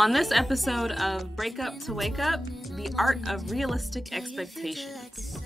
On this episode of Break Up to Wake Up, the art of realistic expectations.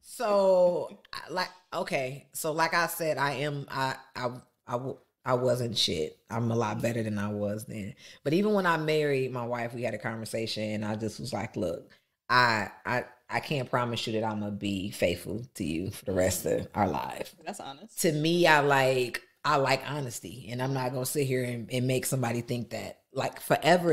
So, like, okay, so like I said, I am, I, I, I, I wasn't shit. I'm a lot better than I was then. But even when I married my wife, we had a conversation, and I just was like, look, I, I, I can't promise you that I'm gonna be faithful to you for the rest of our life. That's honest. To me, I like, I like honesty, and I'm not gonna sit here and, and make somebody think that like forever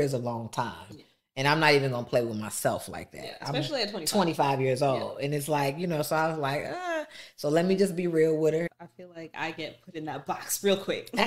is a long time. Yeah. And I'm not even gonna play with myself like that. Yeah, I'm especially at 25. 25 years old. And it's like, you know, so I was like, ah, so let me just be real with her. I feel like I get put in that box real quick. oh,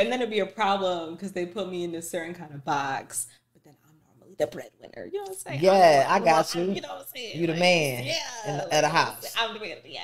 and then it'd be a problem because they put me in a certain kind of box. But then I'm normally the breadwinner. You know what I'm saying? Yeah, I the- got you. You know what I'm saying? You the Like, man Yeah. in like, at the house. I'm the man. Yeah.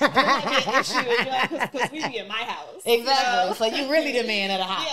That might be an issue, you know, because we be in my house. you know? So you really the man at the house.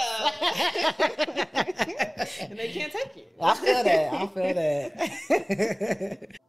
Yeah. and they can't take you. I feel that. I feel that.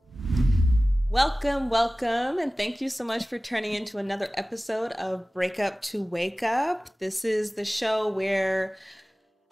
Welcome, welcome, and thank you so much for turning into another episode of Breakup to Wake Up. This is the show where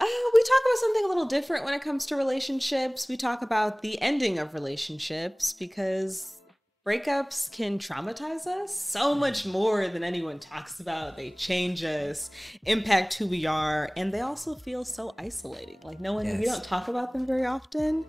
uh, we talk about something a little different when it comes to relationships. We talk about the ending of relationships because breakups can traumatize us so much more than anyone talks about. They change us, impact who we are, and they also feel so isolating. Like, no one, we don't talk about them very often.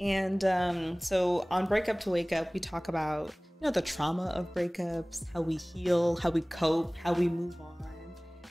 And um, so on Break Up to Wake Up, we talk about you know the trauma of breakups, how we heal, how we cope, how we move on,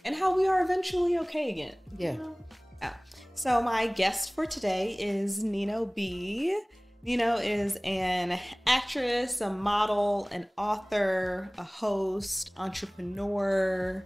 and how we are eventually okay again. you Yeah. know? Yeah. So my guest for today is Neeno B. Neeno is an actress, a model, an author, a host, entrepreneur.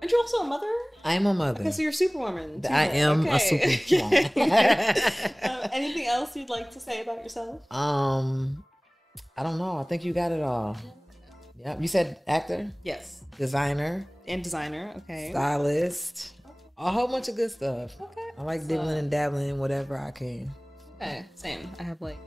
Aren't you also a mother? I am a mother. Okay, so you're a superwoman. too, I am a superwoman. um, anything else you'd like to say about yourself? um, I don't know. I think you got it all. Yeah. You said actor, Yes. designer, And designer. Okay. stylist, a whole bunch of good stuff. Okay. I like So- dibbling and dabbling in whatever I can. Okay. Same. I have like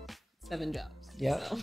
seven jobs. Yep. so.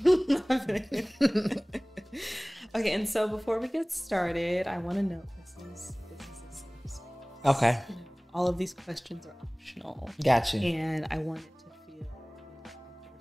okay. And so before we get started, I want to note this is this is a safe space. Okay. You know, all of these questions are optional. Gotcha. and I want it to feel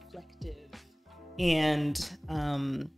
reflective and um,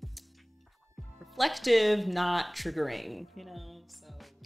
reflective, not triggering. You know,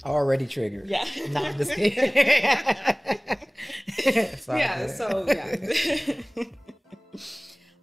Already triggered. yeah. No, I'm just kidding. Yeah. good. So yeah.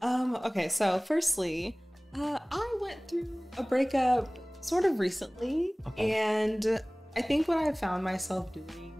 um. Okay. So firstly, uh, I went through a breakup sort of recently, Okay. and I think what I found myself doing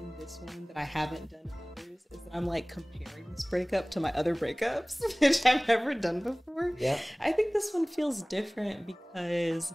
in this one that I haven't done in others is that I'm like comparing this breakup to my other breakups, which I've never done before. Yeah. I think this one feels different because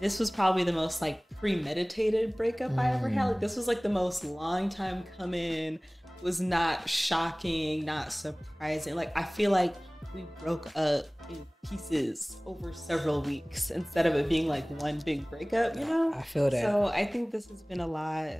this was probably the most like premeditated breakup I ever had. Mm. Like this was like the most long time coming. Was not shocking, not surprising. Like I feel like we broke up in pieces over several weeks instead of it being like one big breakup, you know? I feel that. So I think this has been a lot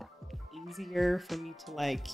easier for me to like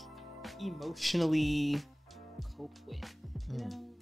emotionally cope with. You Mm. know?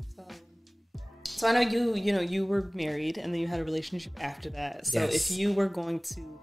So, I know you, you know, you were married and then you had a relationship after that. So Yes. if you were going to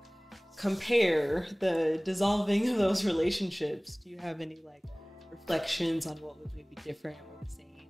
compare the dissolving of those relationships, do you have any like reflections on what was maybe different or the same?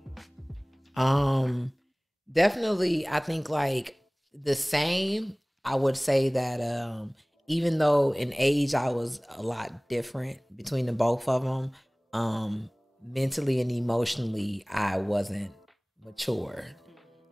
Um, definitely, I think like the same. I would say that um, even though in age I was a lot different between the both of them, um, mentally and emotionally I wasn't mature.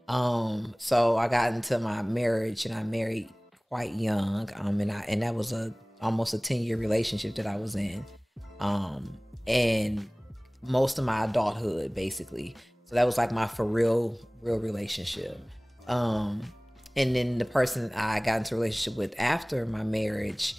Um, so I got into my marriage and I married quite young. Um, and I and that was a almost a ten year relationship that I was in. Um, and most of my adulthood basically. So that was like my for real, real relationship. Um, and then the person I got into relationship with after my marriage,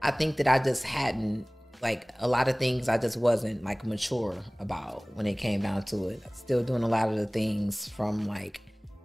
I think that I just hadn't like a lot of things I just wasn't like mature about when it came down to it. Still doing a lot of the things from like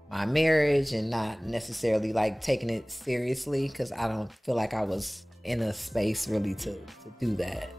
my marriage and not necessarily like taking it seriously because I don't feel like I was in a space really to to do that.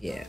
Yeah.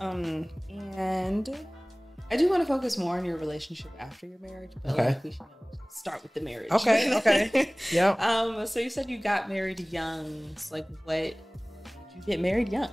Um, and I do want to focus more on your relationship after your marriage, but Okay. like we should start with the marriage. Okay, okay. yeah. um, so you said you got married young. So like, what? Did you get married young?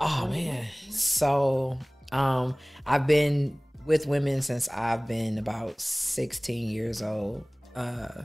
Oh man. So um I've been with women since I've been about 16 years old. Uh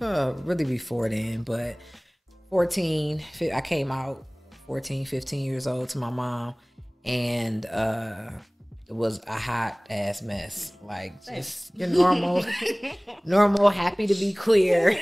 really before then, but 14 I came out 14, 15 years old to my mom and uh it was a hot ass mess. Like just your normal, normal, happy to be queer.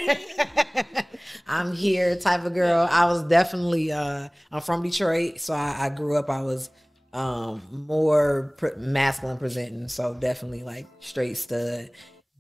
I'm here type of girl. I was definitely uh I'm from Detroit, so I, I grew up I was um more pr- masculine presenting, so definitely like straight stud.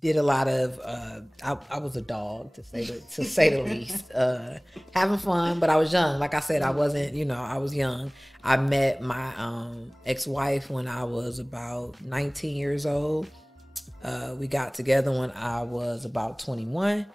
Did a lot of uh I, I was a dog to say the to say the least. Uh having fun, but I was young. Like I said, I wasn't, you know, I was young. I met my um ex-wife when I was about 19 years old. Uh, we got together when I was about 21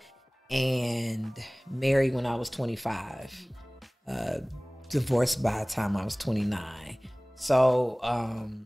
and married when I was 25. Uh, divorced by the time I was 29. So um,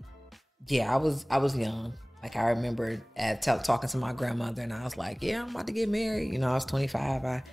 yeah, I was I was young. Like I remember at t- talking to my grandmother, and I was like, "Yeah, I'm about to get married." You know, I was 25. I,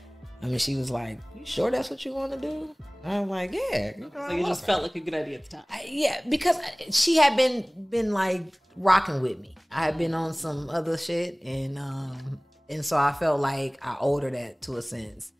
I mean, she was like, "You sure that's what you want to do?" I'm like, "Yeah." You know, so it just her. felt like a good idea at the time. I, yeah, because she had been been like rocking with me. I had been on some other shit, and um, and so I felt like I owed her that to a sense.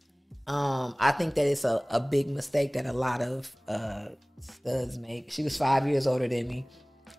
Um, I think that it's a, a big mistake that a lot of uh, studs make. She was five years older than me.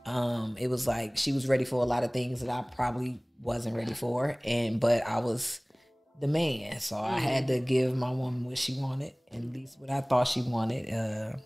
Um, it was like she was ready for a lot of things that I probably wasn't ready for, and but I was the man, so mm-hmm. I had to give my woman what she wanted, at least what I thought she wanted. Uh,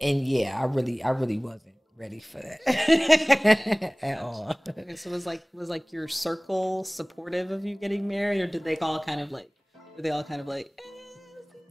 and yeah, I really, I really wasn't ready for that at all. Okay, so was like was like your circle supportive of you getting married, or did they all kind of like were they all kind of like? Eh?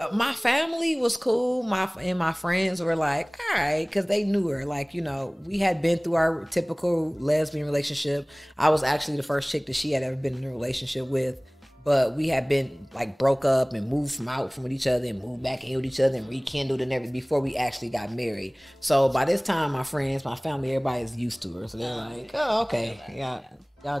Uh, my family was cool. My and my friends were like, all right, because they knew her. Like you know, we had been through our typical lesbian relationship. I was actually the first chick that she had ever been in a relationship with but we had been like broke up and moved from out from with each other and moved back in with each other and rekindled and everything before we actually got married. So by this time, my friends, my family, everybody's used to her. So they're like, oh, okay, yeah, y'all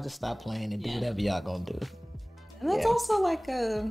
just stop playing and do yeah. whatever y'all gonna do. And that's yeah. also like a.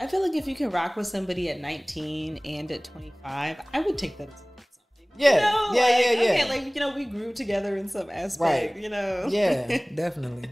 I feel like if you can rock with somebody at 19 and at 25, I would take that as yeah, you know, yeah, like, yeah, yeah. Okay, like you know, we grew together in some aspect. Right. You know. Yeah, definitely.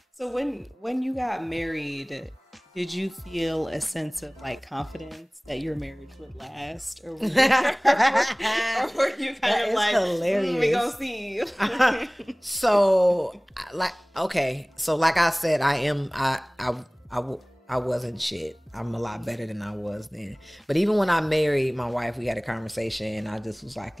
So when when you got married, did you feel a sense of like confidence that your marriage would last, or were you, or were you kind that of like, hilarious. Mm, we gonna see? so like okay, so like I said, I am I I I. I wasn't shit. I'm a lot better than I was then. But even when I married my wife, we had a conversation and I just was like,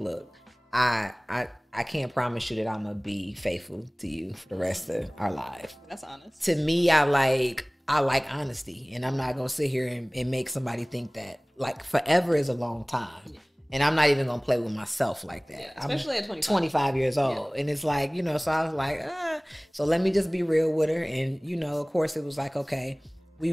look, I I I can't promise you that I'm gonna be faithful to you for the rest of our life. That's honest. To me, I like I like honesty, and I'm not gonna sit here and, and make somebody think that like forever is a long time. Yeah. And I'm not even gonna play with myself like that. Yeah, especially I'm at 25. 25 years old. Yeah. And it's like, you know, so I was like, ah. So let me just be real with her. And, you know, of course, it was like, okay, we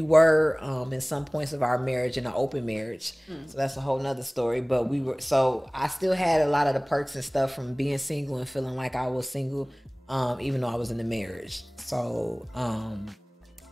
were um in some points of our marriage in an open marriage. Mm. so that's a whole nother story but we were so i still had a lot of the perks and stuff from being single and feeling like i was single um even though i was in the marriage. So um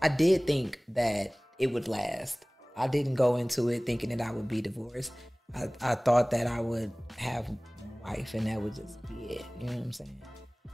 i did think that it would last. I didn't go into it thinking that i would be divorced. I, I thought that i would have a wife and that would just be it. You know what i'm saying?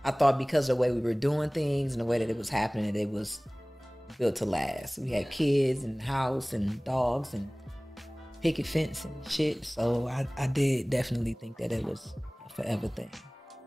I thought because of the way we were doing things and the way that it was happening that it was built to last. We had kids and house and dogs and picket fence and shit. So I, I did definitely think that it was a forever thing.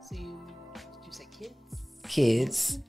So you did you say kids? Kids.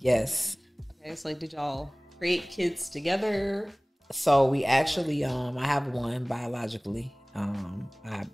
Yes. Okay, so like did y'all create kids together? So we actually um I have one biologically. Um I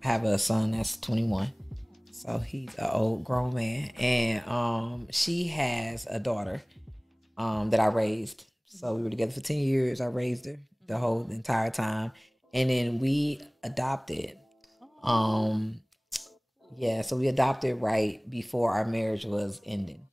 have a son that's 21. So he's an old grown man. And um she has a daughter um, that I raised. So we were together for 10 years. I raised her the whole the entire time. And then we adopted. Um yeah, so we adopted right before our marriage was ending.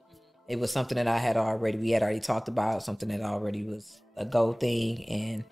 It was something that I had already we had already talked about, something that already was a go thing and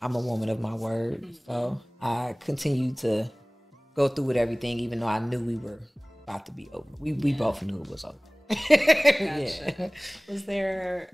I'm a woman of my word. So I continued to go through with everything even though I knew we were about to be over. We we both knew it was over. Gotcha. yeah. Was there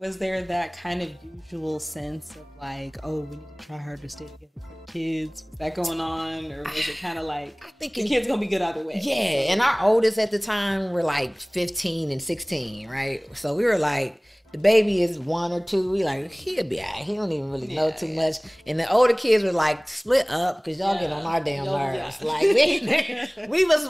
was there that kind of usual sense of like, oh, we need to try hard to stay together for kids? Was that going on, or was it kind of like I think the kids gonna be good either way? Yeah, and our oldest at the time were like 15 and 16, right? So we were like the baby is one or two. We like he'll be out. He don't even really know too yeah. much. And the older kids were like split up because y'all yeah. get on our damn nerves. Like we, we was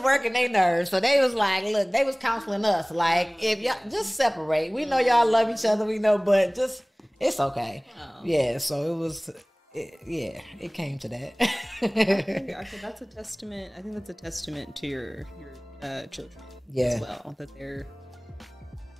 working their nerves, so they was like, look, they was counseling us. Like if y'all just separate. We know y'all love each other. We know, but just it's okay. Oh. Yeah. So it was. It, yeah, it came to that. okay, that's a testament. I think that's a testament to your your uh, children yeah. as well that they're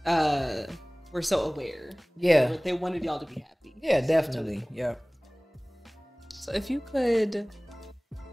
uh were so aware. Yeah. They wanted y'all to be happy. Yeah, definitely. Yeah. So if you could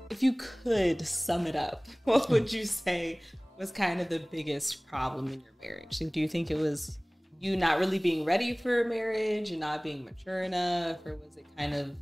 if you could sum it up, what would you say was kind of the biggest problem in your marriage? do you think it was you not really being ready for a marriage and not being mature enough or was it kind of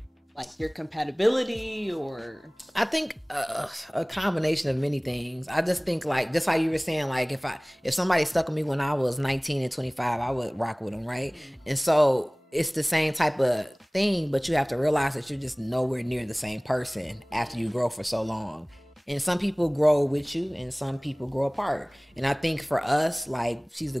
like your compatibility or? I think uh, a combination of many things. I just think like just how you were saying like if i if somebody stuck with me when i was 19 and 25 i would rock with them right? Mm-hmm. and so it's the same type of thing but you have to realize that you're just nowhere near the same person after you grow for so long and some people grow with you and some people grow apart. And i think for us like she's a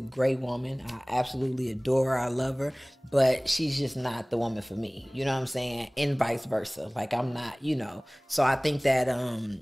great woman. I absolutely adore her. I love her. But she's just not the woman for me. You know what i'm saying? And vice versa. Like i'm not you know. So i think that um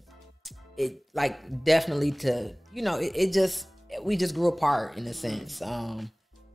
it like definitely to you know it, it just we just grew apart in a sense. Um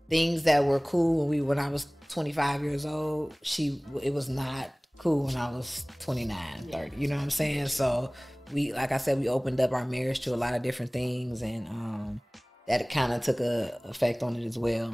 things that were cool when we when i was 25 years old she it was not cool when i was 29 30 you know what i'm saying? So we like I said, we opened up our marriage to a lot of different things, and um, that kind of took a effect on it as well.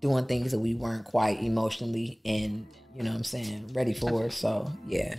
Doing things that we weren't quite emotionally and you know what I'm saying ready for. So yeah.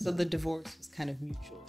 So the divorce was kind of mutual.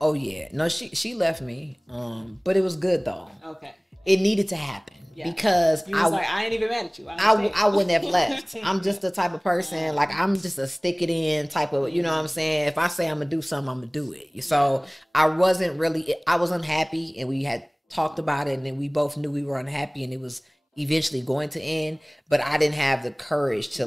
Oh yeah, no, she she left me, um, but it was good though. Okay. It needed to happen yeah. because I like I ain't even mad at you. I, I, I, wouldn't have left. I'm just the type of person like I'm just a stick it in type of you know what I'm saying. If I say I'm gonna do something, I'm gonna do it. So I wasn't really I was unhappy, and we had talked about it, and then we both knew we were unhappy, and it was eventually going to end but i didn't have the courage to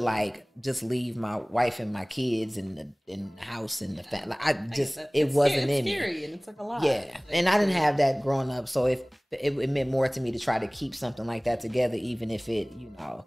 like just leave my wife and my kids and the in the house and the family like, i just I it wasn't scary, in scary me and it's like a lot yeah like, and i didn't have that growing up so if it, it, meant more to me to try to keep something like that together, even if it, you know.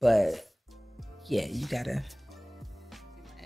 But yeah, you gotta.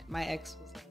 My ex was like,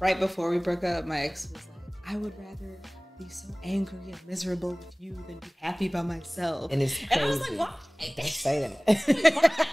right before we broke up, my ex was like, I would rather be so angry and miserable with you than be happy by myself. And it's crazy. And I was like, why? Don't say that.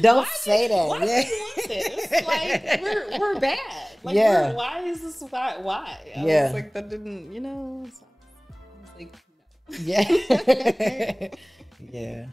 Don't why say that. Why yeah. do you want this? Like we're we're bad. Like yeah. why is this why why? I yeah. was like that didn't you know. So I was like yeah. yeah.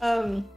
Um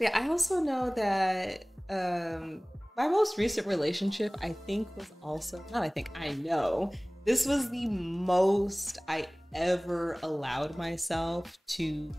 yeah, I also know that um my most recent relationship I think was also not I think I know. This was the most I ever allowed myself to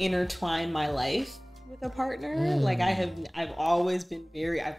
intertwine my life with a partner. Mm. Like I have I've always been very I've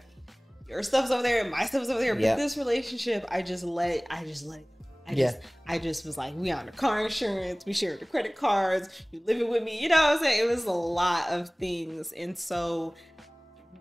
your stuff's over there, my stuff's over there. But this relationship, I just let I just let I yeah. just I just was like, we on the car insurance, we shared the credit cards, you living with me, you know what I'm saying? It was a lot of things. And so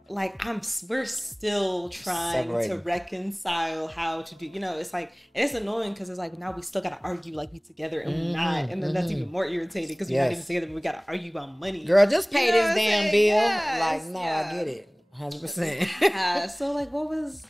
like I'm we're still trying Separating. to reconcile how to do you know it's like it's annoying because it's like now we still gotta argue like we together and mm-hmm, we're not and then mm-hmm. that's even more irritating because we're yes. not even together but we gotta argue about money girl just pay you know this damn bill yes, like no yeah. I get it 100 percent yeah so like what was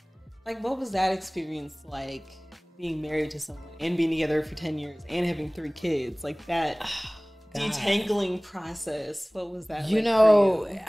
like what was that experience like being married to someone and being together for 10 years and having three kids like that detangling process what was that you like know you?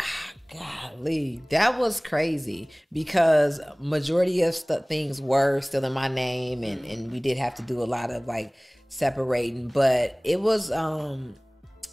Golly that was crazy because majority of st- things were still in my name and and we did have to do a lot of like separating but it was um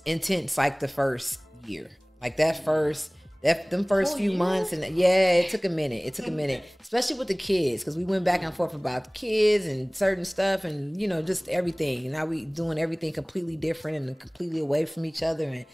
intense like the first year like that first that them first oh, few yeah. months and yeah it took a minute it took a minute especially with the kids because we went back and forth about the kids and certain stuff and you know just everything and now we doing everything completely different and completely away from each other and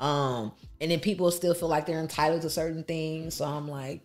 um and then people still feel like they're entitled to certain things so i'm like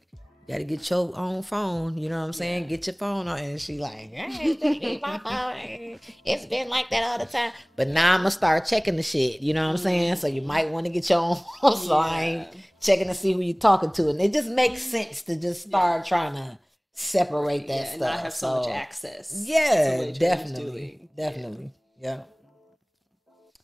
gotta get your own phone. You know what I'm saying? Get your phone on. And she like, I ain't taking my phone. It's been like that all the time. But now I'm gonna start checking the shit. You know what I'm saying? So you might want to get your own phone. so I ain't checking to see who you're talking to. And it just makes sense to just start trying to separate that yeah, stuff. and not have so, much access. Yeah, definitely. Definitely. Yeah.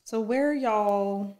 So where are y'all?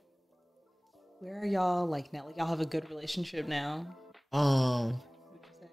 Where are y'all like now? Like y'all have a good relationship now. Um would you say?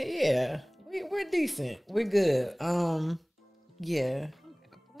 eh, yeah. We we're decent. We're good. Um yeah.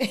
we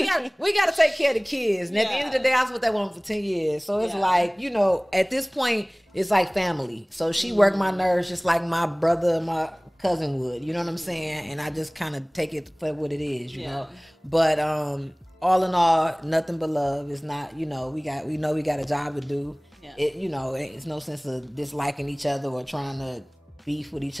got we got to take care of the kids. And at the end of the day, I was with that woman for ten years. So it's Yeah. like you know, at this point, it's like family. So she worked Mm. my nerves just like my brother, my cousin would. You know what I'm saying? And I just kind of take it for what it is. You Yeah. know. But um, all in all, nothing but love. It's not. You know, we got we know we got a job to do. Yeah. It you know, it's no sense of disliking each other or trying to beef with each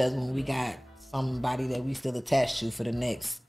other when we got somebody that we still attached to for the next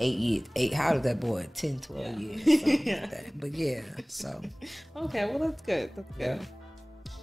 eight years. Eight, how did that boy? 10, 12 Yeah. years. something Yeah. like that. But yeah, so. Okay, well that's good. That's Yeah. good.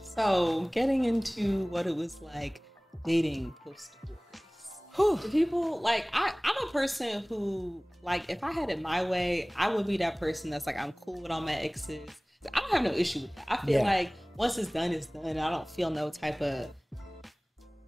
So getting into what it was like dating post divorce. Do people like I, I'm a person who like if I had it my way, I would be that person that's like I'm cool with all my exes. I don't have no issue with that. I feel Yeah. like once it's done, it's done. I don't feel no type of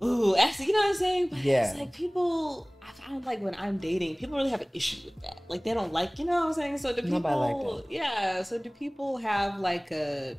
ooh, actually, you know what I'm saying? But Yeah. it's like people I find like when I'm dating, people really have an issue with that. Like they don't like, you know what I'm saying? So do people Nobody like yeah, so do people have like a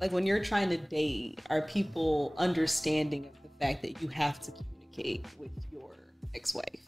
like when you're trying to date, are people understanding of the fact that you have to communicate with your ex-wife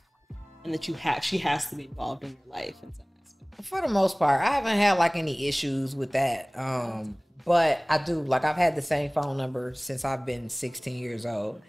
and that you have she has to be involved in your life in some aspect? For the most part, I haven't had like any issues with that. Um, but I do like I've had the same phone number since I've been 16 years old.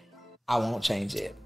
I won't change it.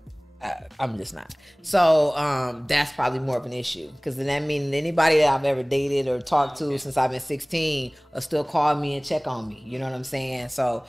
I, I'm just not. So um, that's probably more of an issue because then that means anybody that I've ever dated or talked to since I've been 16 will still call me and check on me. You know what I'm saying? So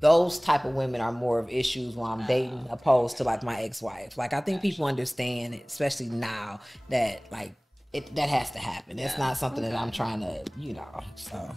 those type of women are more of issues when I'm dating opposed to like my ex-wife. Like I think people understand, especially now, that like it that has to happen. It's Yeah. not something that I'm trying to, you know. So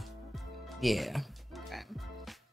yeah. Okay.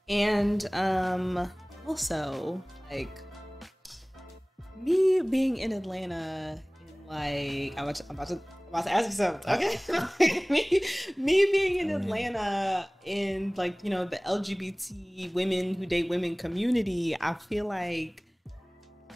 And um also like me being in Atlanta in like I'm about to, I'm about to, about to ask you something. Okay. me, me being in Atlanta in like, you know, the LGBT women who date women community, I feel like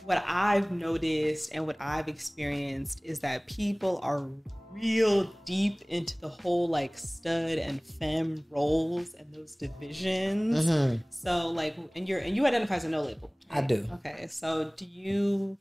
what I've noticed and what I've experienced is that people are real deep into the whole like stud and femme roles and those divisions. Mhm. So like, and you're and you identify as a no label. I do. Okay, so do you?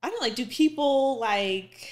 I don't like. Do people like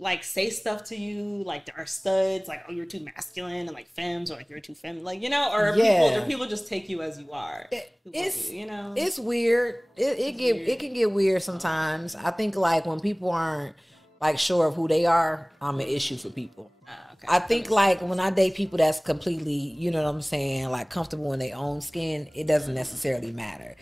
like say stuff to you like there are studs like oh you're too masculine and like femmes or like you're too fem like you know or Yeah. people do people just take you as you are? It- Who love it's you, you know it's weird. It, it get weird. it can get weird sometimes. I think like when people aren't like sure of who they are, I'm an issue for people. Ah, okay. I think like when I date people that's completely, you know what I'm saying, like comfortable in their own skin, it doesn't necessarily matter.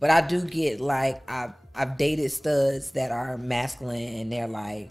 But I do get like I've I've dated studs that are masculine and they're like,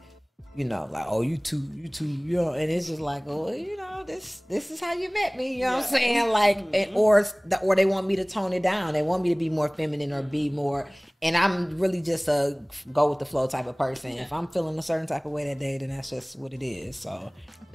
you know, like, oh you too, you too, you know, and it's just like, oh, you know, this this is how you met me, you know what I'm saying? Like and, mm-hmm. or the, or they want me to tone it down. They want me to be more feminine or be more and I'm really just a go with the flow type of person. If I'm feeling a certain type of way that day, then that's just what it is. So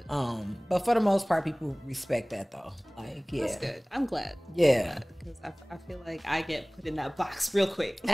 um, but for the most part, people respect that though. Like, yeah, That's good. I'm glad. yeah, Because I, I feel like I get put in that box real quick.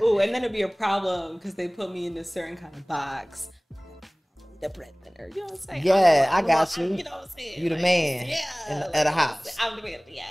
oh, and then it'd be a problem because they put me in a certain kind of box. The breadwinner, you know what I'm saying? Yeah, I'm I the got you. You know what I'm saying? You the Like, man Yeah. in like, at the house. I'm the man. Yeah.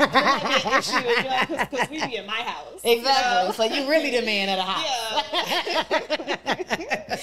It might be an you know, because we be in my house. you exactly. know? So you really the man at the house.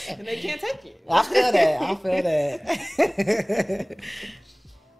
Yeah. and they can't take you. I feel that. I feel that.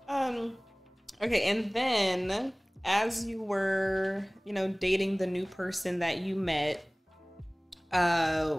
Um, okay, and then as you were, you know, dating the new person that you met, uh,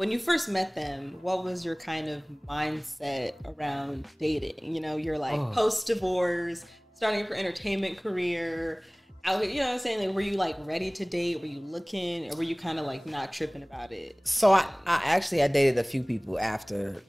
when you first met them, what was your kind of mindset around dating? You know, you're like Oh. post divorce, starting your entertainment career. Out, you know what I'm saying? Like, were you like ready to date? Were you looking, or were you kind of like not tripping about it? so I, I actually I dated a few people after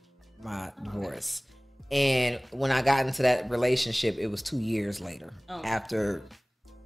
my divorce, and when I got into that relationship, it was two years later Oh. after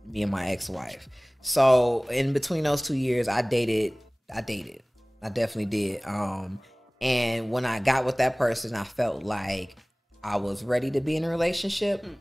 me and my ex-wife. So in between those two years, I dated. I dated. I definitely did. Um, and when I got with that person, I felt like I was ready to be in a relationship. Mm.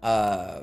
Uh,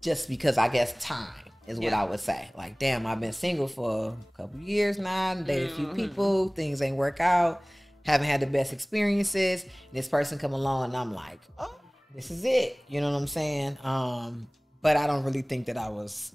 just because I guess time is what Yeah. I would say. Like, damn, I've been single for a couple years now, dated a few Mhm. people, things ain't work out, haven't had the best experiences. This person come along, and I'm like, oh, this is it. You know what I'm saying? Um, but I don't really think that I was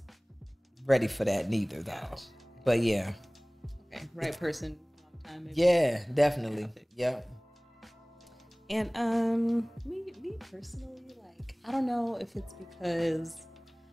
ready for that neither, though. But yeah, Okay, right person, wrong time. maybe. yeah, definitely, yep. And um, me, me personally, like, I don't know if it's because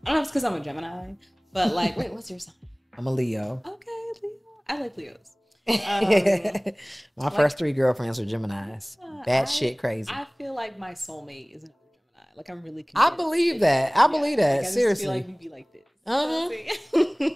I don't know if it's because I'm a Gemini, but like, wait, what's your sign? I'm a Leo. Okay, Leo. I like Leos. My first three girlfriends were Geminis. Uh, Bad I- shit, crazy. I feel like my soulmate is another Gemini. Like, I'm really. I believe that. I yeah, believe like, that. I Seriously. like we'd be like this. Uh-huh.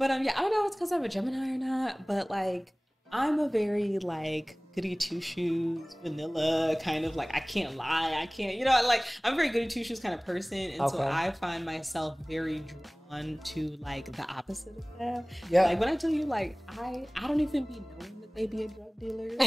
But um, yeah, I don't know if it's because I'm a Gemini or not, but like, I'm a very like goody two shoes, vanilla kind of like I can't lie, I can't, you know, like I'm a very goody two shoes kind of person, and so I find myself very drawn to like the opposite of that. Yeah, Like when I tell you, like I I don't even be knowing that they be a drug dealer.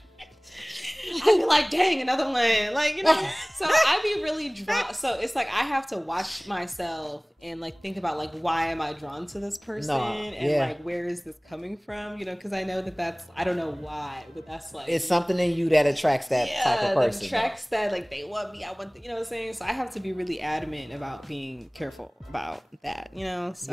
I'd be like, dang, another one. Like, you know, so I'd be really drawn. So it's like I have to watch myself and like think about like why am I drawn to this person and yeah. like where is this coming from? You know, because I know that that's I don't know why, but that's like it's something in you that attracts that type of person. Tracks that like they want me, I want the, you know what I'm saying. So I have to be really adamant about being careful about that. You know, so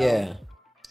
yeah.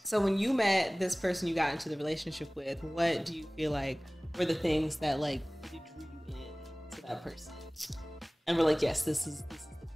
so when you met this person you got into the relationship with, what do you feel like were the things that like drew you in to that person? And we're like, yes, this is this is the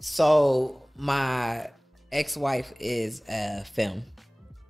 So my ex-wife is a femme.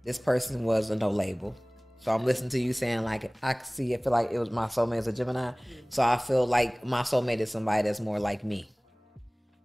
This person was a no label. So I'm listening to you saying like I see. I feel like it was my soulmate as a Gemini. So I feel like my soulmate is somebody that's more like me.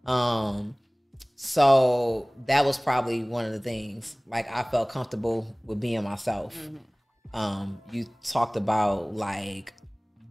Um, so that was probably one of the things. Like I felt comfortable with being myself. Um, you talked about like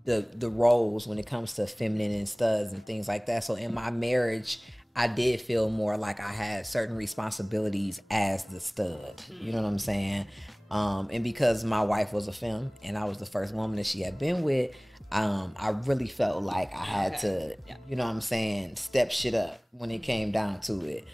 the the roles when it comes to feminine and studs and things like that. So in my marriage, I did feel more like I had certain responsibilities as the stud. You know what I'm saying? Um, and because my wife was a femme and I was the first woman that she had been with, um, I really felt like I had Okay. to, Yeah. you know what I'm saying, step shit up when it came down to it.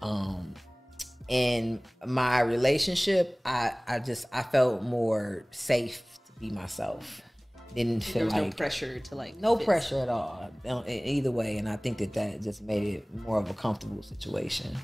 Um, in my relationship, I I just I felt more safe to be myself. Didn't there feel was like no pressure to like no fit. pressure at all uh, either way, and I think that that just made it more of a comfortable situation.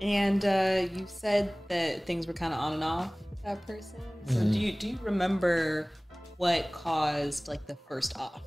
And uh, you said that things were kind of on and off with that person. So Mhm. do you do you remember what caused like the first off?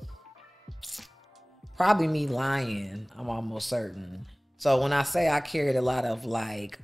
Probably me lying. I'm almost certain. So when I say I carried a lot of like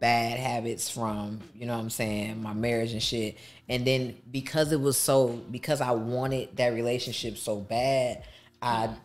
bad habits from, you know what I'm saying, my marriage and shit. And then because it was so because I wanted that relationship so bad, I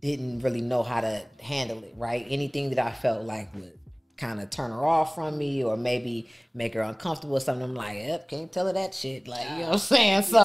didn't really know how to handle it, right? Anything that I felt like would kind of turn her off from me or maybe make her uncomfortable or something, I'm like, yep, can't tell her that shit. Like, you know what I'm saying? So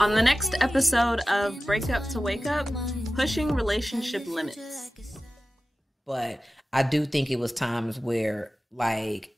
On the next episode of Break Up to Wake Up, pushing relationship limits. But I do think it was times where like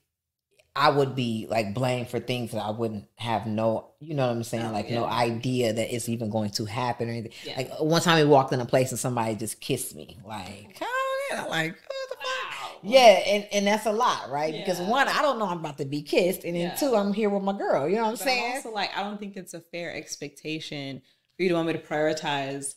I would be like blamed for things that I wouldn't have no, you know what I'm saying, Oh, like yeah. no idea that it's even going to happen or anything. Yeah. Like one time we walked in a place and somebody just kissed me, like, oh yeah, like what the fuck? Wow. Yeah, and and that's a lot, right? Because one, I don't know I'm about to be kissed, and then two, I'm here with my girl. You know what I'm But saying? also like, I don't think it's a fair expectation for you to want me to prioritize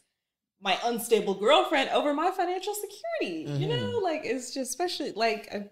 my unstable girlfriend over my financial security. You Mhm. know, like it's just especially like I,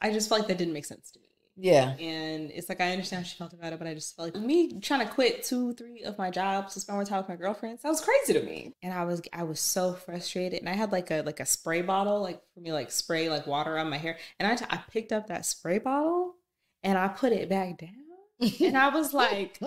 I just felt like that didn't make sense to me. yeah, And it's like I understand how she felt about it, but I just felt like me trying to quit two, three of my jobs to spend more time with my girlfriend—that was crazy to me. And I was I was so frustrated. And I had like a like a spray bottle, like for me, like spray like water on my hair. And I t- I picked up that spray bottle and I put it back down. And I was like,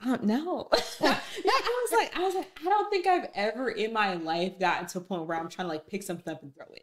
I don't know. I was like, I was like, I don't think I've ever in my life gotten to a point where I'm trying to like pick something up and throw it.